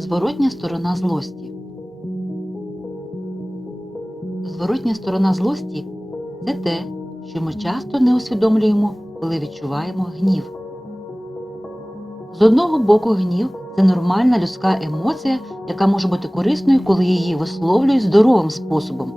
Зворотня сторона злості. Зворотня сторона злості це те, що ми часто не усвідомлюємо, коли відчуваємо гнів. З одного боку, гнів це нормальна людська емоція, яка може бути корисною, коли її висловлюють здоровим способом.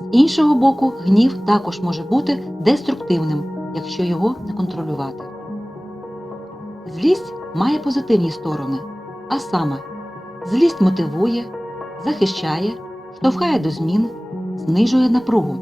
З іншого боку, гнів також може бути деструктивним, якщо його не контролювати. Злість має позитивні сторони, а саме, злість мотивує, захищає, штовхає до змін, знижує напругу.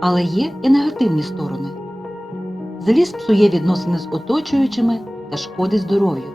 Але є і негативні сторони. Злість псує відносини з оточуючими та шкодить здоров'ю.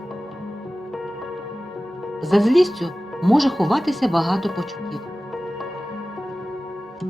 За злістю може ховатися багато почуттів.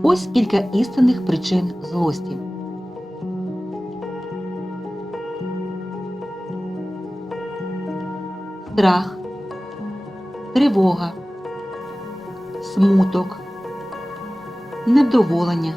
Ось кілька істинних причин злості. Страх, тривога, смуток, невдоволення,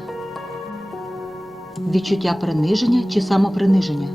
відчуття приниження чи самоприниження.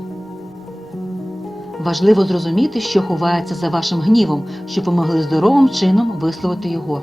Важливо зрозуміти, що ховається за вашим гнівом, щоб ви могли здоровим чином висловити його.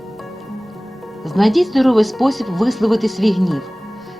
Знайдіть здоровий спосіб висловити свій гнів.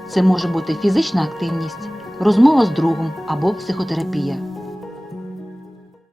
Це може бути фізична активність, розмова з другом або психотерапія.